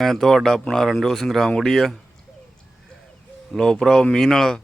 ਮੈਂ ਤੁਹਾਡਾ ਆਪਣਾ ਰਣਜੋਤ ਸਿੰਘ ਰਾਮਗੜੀ ਆ ਲੋ ਭਰਾਓ, ਮੀਂਹ ਨਾਲ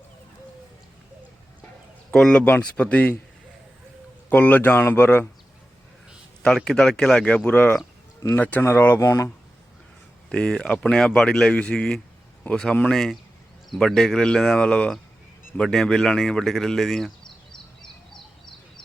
ਕੁੱਲ ਬਨਸਪਤੀ, ਕੁੱਲ ਜਾਨਵਰ ਤੜਕੇ ਤੜਕੇ ਲੱਗ ਗਿਆ ਪੂਰਾ ਨੱਚਣ ਰੌਲਾ ਪਾਉਣ। ਤੇ ਆਪਣੇ ਆ ਬਾੜੀ ਲਾਈ ਹੋਈ ਸੀਗੀ, ਉਹ ਸਾਹਮਣੇ ਵੱਡੇ ਕਰੇਲੇ ਦਾ ਮਤਲਬ, ਵੱਡੀਆਂ ਬੇਲਾਂ ਨੇ ਵੱਡੇ ਕਰੇਲੇ ਦੀਆਂ।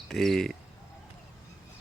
ਤੇ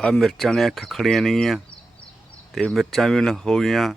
ਆ ਮਿਰਚਾਂ ਨੇ ਖਖੜੀਆਂ ਨੇਗੀਆਂ, ਤੇ ਮਿਰਚਾਂ ਵੀ ਹੋ ਗਈਆਂ।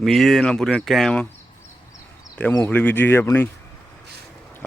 ਮੀਂਹ ਦੇ ਨਾਲ ਪੂਰੀਆਂ ਕੈਮ ਤੇ ਮੂੰਗਫਲੀ ਬੀਜੀ ਹੋਈ ਆਪਣੀ।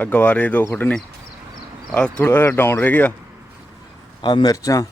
ਆ ਗਵਾਰੇ ਦੋ ਫੁੱਟ ਨੇ ਆ ਥੋੜਾ ਜਿਹਾ ਡਾਊਨ ਰਹਿ ਗਿਆ। ਆ ਮਿਰਚਾਂ।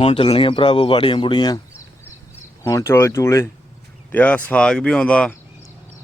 ਹੁਣ ਚੱਲਣੀਆਂ ਭਰਾਵੋ ਬਾੜੀਆਂ ਬੁੜੀਆਂ। ਹੁਣ ਚੌਲੇ ਚੂਲੇ। ਤੇ ਆ ਸਾਗ ਵੀ ਆਉਂਦਾ।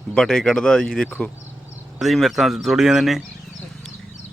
ਬਟੇ ਕੱਢਦਾ ਜੀ, ਦੇਖੋ। ਇਹਦੀ ਮਿਰਚਾਂ ਤੋੜੀਆਂ ਜਾਂਦੇ ਨੇ।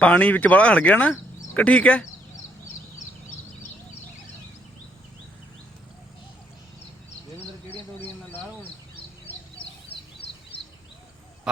ਪਾਣੀ ਵਿੱਚ ਬੜਾ ਹਟ ਗਿਆ ਨਾ? ਕਿ ਠੀਕ ਹੈ?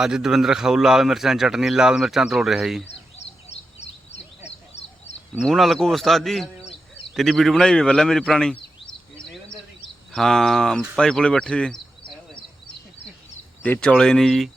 ਅੱਜ ਦਵਿੰਦਰ ਖਾਊ ਲਾਲ ਮਿਰਚਾਂ ਦੀ ਚਟਨੀ ਲਾਲ ਮਿਰਚਾਂ ਤੋੜ ਰਿਹਾ ਜੀ। ਮੂੰਹ ਨਾਲ ਲਕੋ ਉਸਤਾਦ ਜੀ। ਤੇਰੀ ਵੀਡੀਓ ਬਣਾਈ ਵੀ ਪਹਿਲਾਂ ਮੇਰੀ ਪੁਰਾਣੀ। ਹਾਂ, ਭਾਈ ਕੋਲੇ ਬੈਠੇ ਸੀ। ਤੇ ਚੌਲੇ ਨਹੀਂ ਜੀ।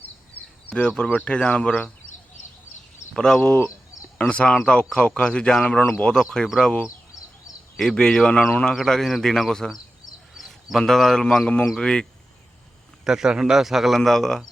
ਦੇ ਉੱਪਰ ਬੈਠੇ ਜਾਨਵਰ। ਭਰਾਵੋ, ਇਨਸਾਨ ਤਾਂ ਔਖਾ ਔਖਾ ਸੀ। ਜਾਨਵਰਾਂ ਨੂੰ ਬਹੁਤ ਔਖਾ ਸੀ ਭਰਾਵੋ। ਇਹ ਬੇਜਵਾਨਾਂ ਨੂੰ ਨਾ ਕਿਹੜਾ ਕਿਸੇ ਨੇ ਦੇਣਾ ਕੁਛ। ਬੰਦਾ ਦਾ ਮੰਗ ਮੰਗ ਕੇ ਤੱਤਾ ਠੰਡਾ ਛਕ ਲੈਂਦਾ ਉਹਦਾ।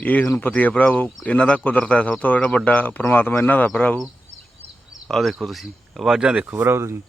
ਇਹ ਤੁਹਾਨੂੰ ਪਤੀ ਹੈ ਭਰਾਵੋ, ਇਹਨਾਂ ਦਾ ਕੁਦਰਤ ਹੈ ਸਭ ਤੋਂ ਜਿਹੜਾ ਵੱਡਾ ਪ੍ਰਮਾਤਮਾ ਇਹਨਾਂ ਦਾ ਭਰਾਵੋ। ਆਹ ਦੇਖੋ ਤੁਸੀਂ, ਆਵਾਜ਼ਾਂ ਦੇਖੋ ਭਰਾਵੋ ਤੁਸੀਂ।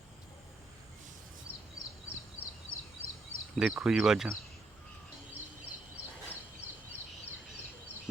ਦੇਖੋ ਜੀ ਆਵਾਜ਼ਾਂ।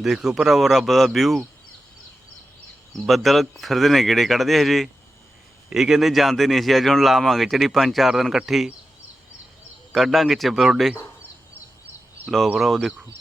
ਦੇਖੋ ਭਰਾਵੋ, ਰੱਬ ਦਾ ਵਿਊ। ਬੱਦਲ ਫਿਰਦੇ ਨੇ ਗੇੜੇ ਕੱਢਦੇ ਹਜੇ। ਇਹ ਕਹਿੰਦੇ ਜਾਂਦੇ ਨਹੀਂ ਸੀ, ਅੱਜ ਹੁਣ ਲਾਵਾਂਗੇ ਚੜੀ ਪੰਜ ਚਾਰ ਦਿਨ ਇਕੱਠੀ। ਕੱਢਾਂਗੇ ਚਿੱਬ ਤੁਹਾਡੇ। ਲਓ ਭਰਾਓ ਦੇਖੋ।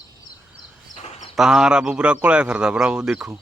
ਤਾਂ ਰੱਬ ਬੁਰਾ ਘੁਲਿਆ ਫਿਰਦਾ ਭਰਾਵੋ ਦੇਖੋ।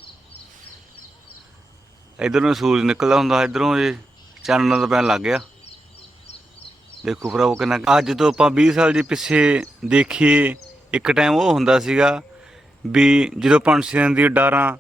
ਇਧਰ ਸੂਰਜ ਨਿਕਲਦਾ ਹੁੰਦਾ, ਇਧਰੋਂ ਜੇ ਚਾਨਣ ਦਾ ਪੈਣ ਲੱਗ ਗਿਆ। ਦੇਖੋ ਭਰਾਓ ਕਿੰਨਾ ਅੱਜ ਤੋਂ ਆਪਾਂ 20 ਸਾਲ ਜੀ ਪਿੱਛੇ ਦੇਖੀਏ, ਇੱਕ ਟਾਈਮ ਉਹ ਹੁੰਦਾ ਸੀਗਾ ਵੀ ਜਦੋਂ ਪੰਛੀਆਂ ਦੀ ਡਾਰਾਂ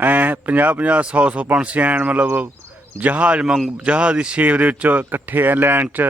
ਐ 50 50 100 100 ਪੰਛੀ ਐਨ ਮਤਲਬ ਜਹਾਜ਼ ਮੰਗ ਜਹਾਜ਼ ਦੀ ਸ਼ੇਪ ਦੇ ਵਿੱਚ ਇਕੱਠੇ ਐ ਲਾਈਨ 'ਚ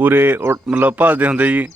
ਪੂਰੇ ਉੜ- ਮਤਲਬ ਭੱਜਦੇ ਹੁੰਦੇ ਜੀ,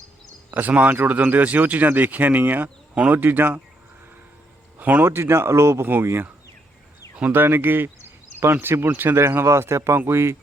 ਅਸਮਾਨ 'ਚ ਉੱਡਦੇ ਹੁੰਦੇ, ਅਸੀਂ ਉਹ ਚੀਜ਼ਾਂ ਦੇਖੀਆਂ ਨਹੀਂ ਆ ਹੁਣ ਉਹ ਚੀਜ਼ਾਂ, ਹੁਣ ਉਹ ਚੀਜ਼ਾਂ ਅਲੋਪ ਹੋ ਗਈਆਂ। ਹੁੰਦਾ ਯਾਨੀ ਕਿ ਪੰਛੀ ਪੁੰਛੀਆਂ ਦੇ ਰਹਿਣ ਵਾਸਤੇ ਆਪਾਂ ਕੋਈ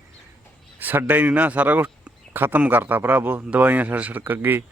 ਛੱਡਿਆ ਹੀ ਨਹੀਂ ਨਾ, ਸਾਰਾ ਕੁਝ ਖਤਮ ਕਰਤਾ ਭਰਾਵੋ ਦਵਾਈਆਂ ਛੜ ਛੜਕ ਕੇ,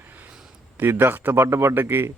ਤੇ ਦਖਤ ਵੱਢ ਵੱਢ ਕੇ,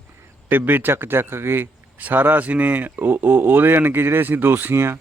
ਟਿੱਬੇ ਚੱਕ ਚੱਕ ਕੇ, ਸਾਰਾ ਅਸੀਂ ਨੇ ਉਹ ਉਹ- ਉਹਦੇ ਯਾਨੀ ਕਿ ਜਿਹੜੇ ਅਸੀਂ ਦੋਸ਼ੀ ਆ,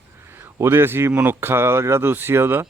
ਉਹਦੇ ਅਸੀਂ ਮਨੁੱਖਾ ਜਿਹੜਾ ਦੋਸ਼ੀ ਆ ਉਹਦਾ,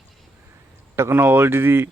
ਟੈਕਨੋਲੋਜੀ ਦੀ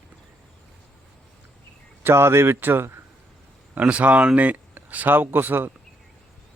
ਚਾਹ ਦੇ ਵਿੱਚ ਇਨਸਾਨ ਨੇ ਸਭ ਕੁਝ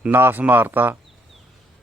ਨਾਸ ਮਾਰਤਾ,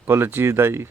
ਕੁੱਲ ਚੀਜ਼ ਦਾ ਜੀ।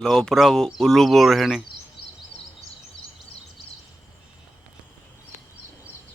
ਲੋ ਭਰਾਵੋ, ਉੱਲੂ ਬੋਲ ਰਹੇ ਨੇ।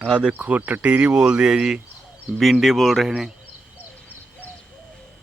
ਆ ਦੇਖੋ, ਟਟੀਰੀ ਬੋਲਦੀ ਹੈ ਜੀ, ਬਿੰਡੇ ਬੋਲ ਰਹੇ ਨੇ।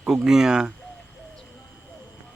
ਕੁੱਗੀਆਂ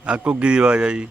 ਆ ਕੁੱਗੀ ਦੀ ਆਵਾਜ਼ ਆ ਜੀ।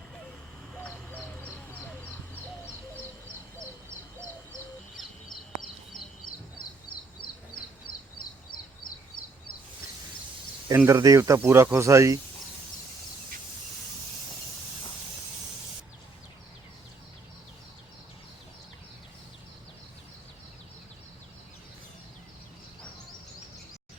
ਇੰਦਰ ਦੇਵਤਾ ਪੂਰਾ ਖੁਸ਼ ਆ ਜੀ।